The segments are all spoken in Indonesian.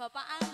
宝宝安。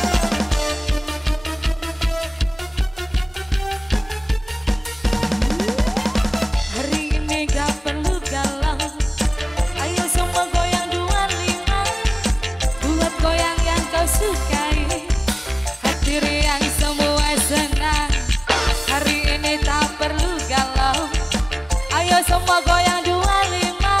mau goyang dua lima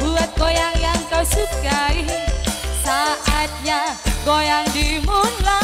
Buat goyang yang kau sukai. Saatnya goyang di moonlight.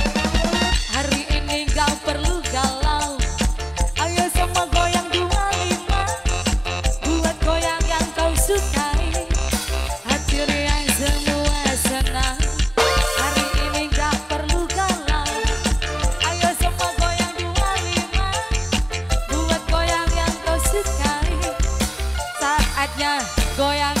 哥呀。